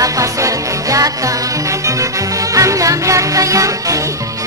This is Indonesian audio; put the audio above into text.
Yapa suerte yata Am yam